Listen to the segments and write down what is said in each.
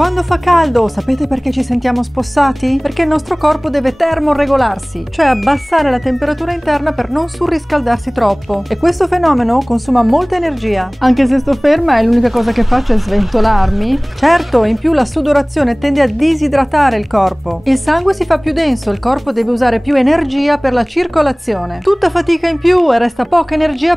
Quando fa caldo, sapete perché ci sentiamo spossati? Perché il nostro corpo deve termoregolarsi, cioè abbassare la temperatura interna per non surriscaldarsi troppo. E questo fenomeno consuma molta energia. Anche se sto ferma e l'unica cosa che faccio è sventolarmi. Certo, in più la sudorazione tende a disidratare il corpo. Il sangue si fa più denso, il corpo deve usare più energia per la circolazione. Tutta fatica in più e resta poca energia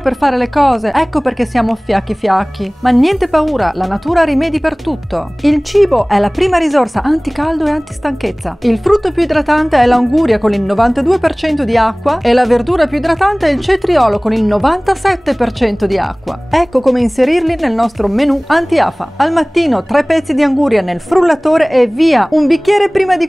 per fare le cose. Ecco perché siamo fiacchi fiacchi. Ma niente paura, la natura ha rimedi per tutto. Il cibo cibo è la prima risorsa anticaldo e antistanchezza. Il frutto più idratante è l'anguria con il 92% di acqua e la verdura più idratante è il cetriolo con il 97% di acqua. Ecco come inserirli nel nostro menù anti-afa. Al mattino tre pezzi di anguria nel frullatore e via, un bicchiere prima di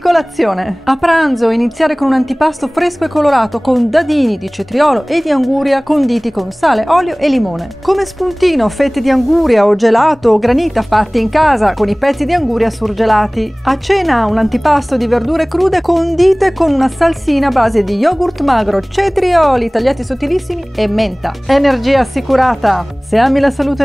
colazione. A pranzo iniziare con un antipasto fresco e colorato con dadini di cetriolo e di anguria conditi con sale, olio e limone. Come spuntino fette di anguria o gelato o granita fatti in casa con i pezzi di anguria anguria surgelati. A cena un antipasto di verdure crude condite con una salsina a base di yogurt magro, cetrioli tagliati sottilissimi e menta. Energia assicurata! Se ami la salute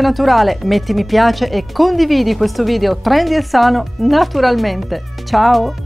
naturale, metti mi piace e condividi questo video trendy e sano naturalmente. Ciao!